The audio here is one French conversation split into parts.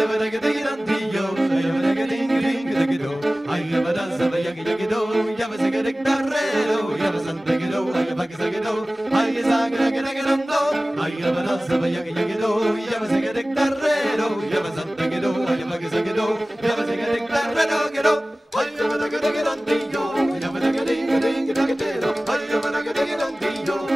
ダメだけど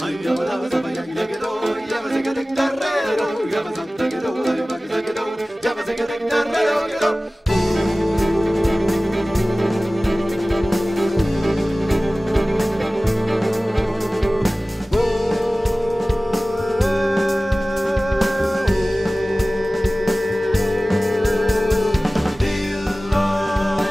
Ay, ya,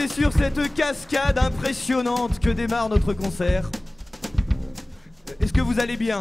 c'est sur cette cascade impressionnante que démarre notre concert. Est-ce que vous allez bien?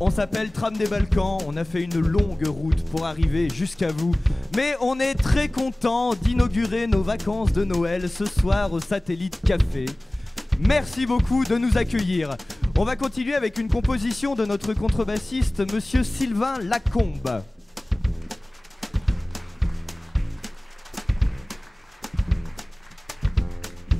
On s'appelle Tram des Balkans, on a fait une longue route pour arriver jusqu'à vous. Mais on est très content d'inaugurer nos vacances de Noël ce soir au Satellite Café. Merci beaucoup de nous accueillir. On va continuer avec une composition de notre contrebassiste, monsieur Sylvain Lacombe.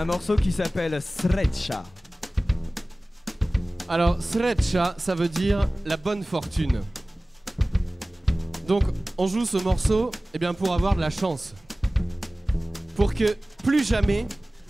Un morceau qui s'appelle Sreccia. Alors, Sreccia, ça veut dire la bonne fortune. Donc, on joue ce morceau eh bien, pour avoir de la chance. Pour que plus jamais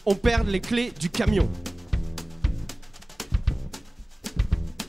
on perde les clés du camion.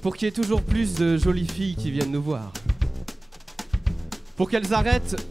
Pour qu'il y ait toujours plus de jolies filles qui viennent nous voir. Pour qu'elles arrêtent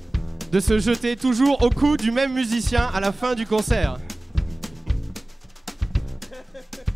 de se jeter toujours au cou du même musicien à la fin du concert.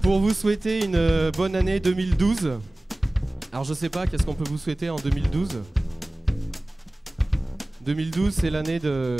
Pour vous souhaiter une euh, bonne année 2012. Alors je sais pas, qu'est-ce qu'on peut vous souhaiter en 2012 2012, c'est l'année de...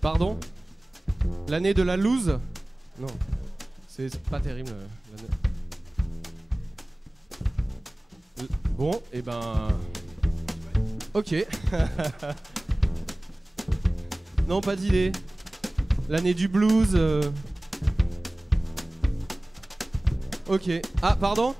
Pardon? L'année de la loose? Non, c'est pas terrible. euh, Bon, et eh ben... Ok. non, pas d'idée. L'année du blues. euh. Ok. Ah, pardon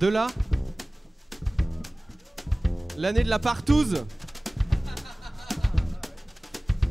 De là L'année de la partouze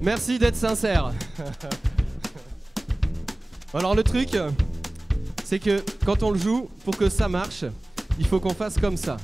Merci d'être sincère. Alors le truc, c'est que quand on le joue, pour que ça marche, il faut qu'on fasse comme ça.